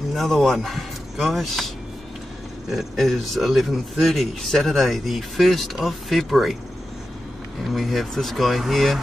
another one. Guys it is 11.30 Saturday the 1st of February. And we have this guy here.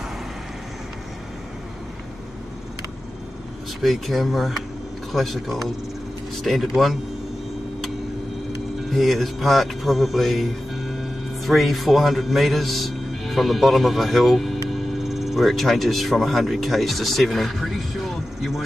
Speed camera classic old standard one. He is parked probably three 400 meters from the bottom of a hill where it changes from 100 k's to 70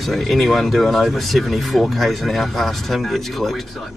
so anyone doing over 74 k's an hour past him gets clipped um,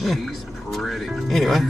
yeah. anyway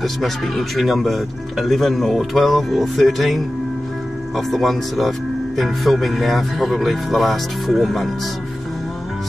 this must be entry number 11 or 12 or 13 of the ones that I've been filming now probably for the last four months.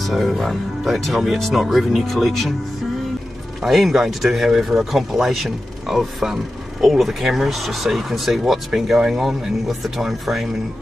So um, don't tell me it's not revenue collection. I am going to do however a compilation of um, all of the cameras just so you can see what's been going on and with the time frame and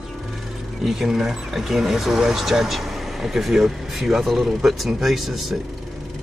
you can uh, again as always judge I'll give you a few other little bits and pieces that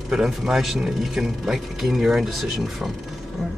bit of information that you can make again your own decision from right.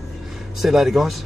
see you later guys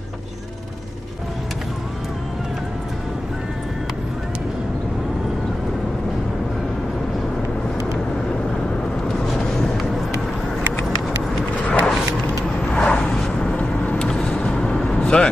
So,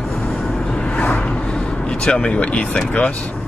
you tell me what you think, guys.